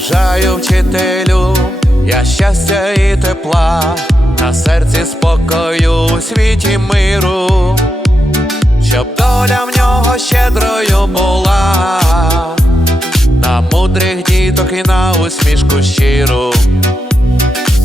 Бажаю вчителю, я щастя і тепла, на серці спокою у світі миру, щоб доля в нього щедрою була, усмішку щиру,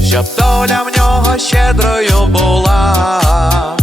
щоб доля в нього щедрою була,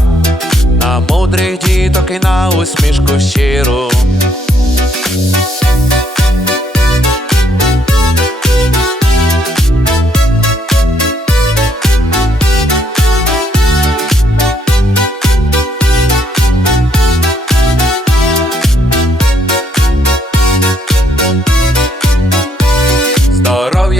на мудрих діток і на усмішку щиру.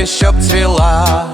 І радість, щоб цвіла,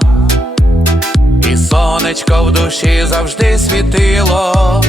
і сонечко в душі завжди світило,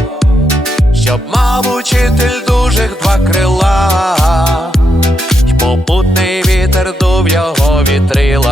щоб мав учитель дужих два крила, й попутний вітер дув його вітрила,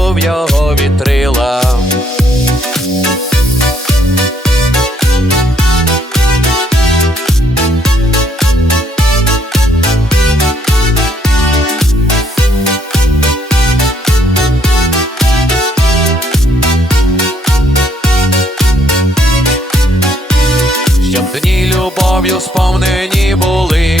щоб дні любов'ю сповнені були,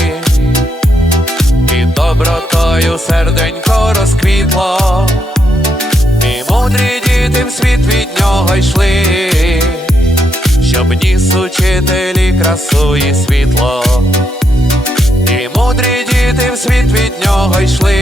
і добротою серденько розквітло, і мудрі діти в світ від нього йшли, щоб ніс учителі красу і світло, і мудрі діти в світ від нього йшли,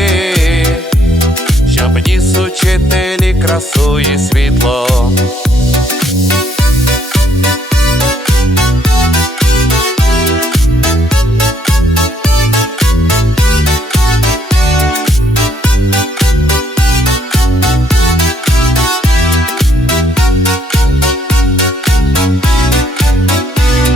щоб ніс учителі красу і світло.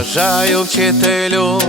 Бажаю вчителю,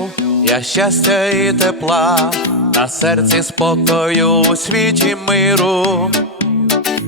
я щастя і тепла, на серці спокою у світі миру,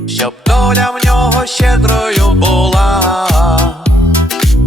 щоб доля в нього щедрою була,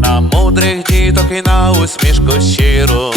на мудрих діток і на усмішку щиру,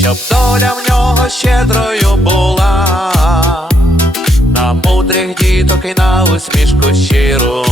щоб доля в нього щедрою була, на мудрих діток і на усмішку щиру.